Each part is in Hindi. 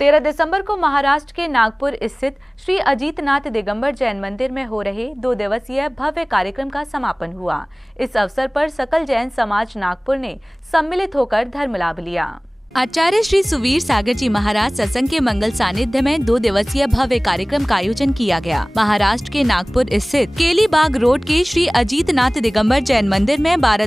तेरह दिसंबर को महाराष्ट्र के नागपुर स्थित श्री अजीतनाथ दिगंबर जैन मंदिर में हो रहे दो दिवसीय भव्य कार्यक्रम का समापन हुआ। इस अवसर पर सकल जैन समाज नागपुर ने सम्मिलित होकर धर्म लाभ लिया। आचार्य श्री सुवीर सागर जी महाराज सत्संग के मंगल सानिध्य में दो दिवसीय भव्य कार्यक्रम का आयोजन किया गया। महाराष्ट्र के नागपुर स्थित केली बाग रोड के श्री अजीत नाथ दिगम्बर जैन मंदिर में 12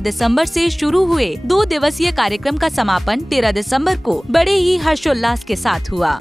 दिसंबर से शुरू हुए दो दिवसीय कार्यक्रम का समापन 13 दिसंबर को बड़े ही हर्षोल्लास के साथ हुआ।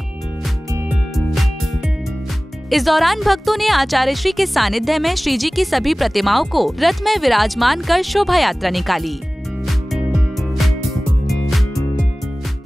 इस दौरान भक्तों ने आचार्य श्री के सानिध्य में श्री जी की सभी प्रतिमाओं को रथ में विराजमान कर शोभा यात्रा निकाली।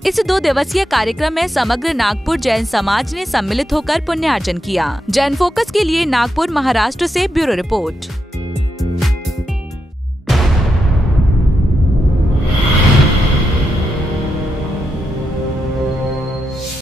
इस दो दिवसीय कार्यक्रम में समग्र नागपुर जैन समाज ने सम्मिलित होकर पुण्यार्जन किया। जैन फोकस के लिए नागपुर महाराष्ट्र ऐसी ब्यूरो रिपोर्ट।